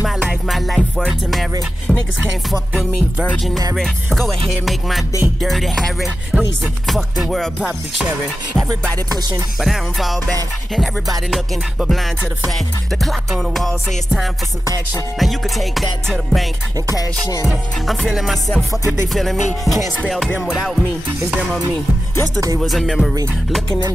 My life, my life, word to Mary. Niggas can't fuck with me, virgin Harry. Go ahead, make my day dirty, Harry. Weezy, fuck the world, pop the cherry. Everybody pushing, but I don't fall back. And everybody looking, but blind to the fact. The clock on the wall say it's time for some action. Now you can take that to the bank and cash in. I'm feeling myself, fuck if they feeling me. Can't spell them without me. It's them or me. Yesterday was a memory. Looking in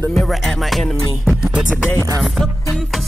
the mirror at my enemy. But today I'm looking for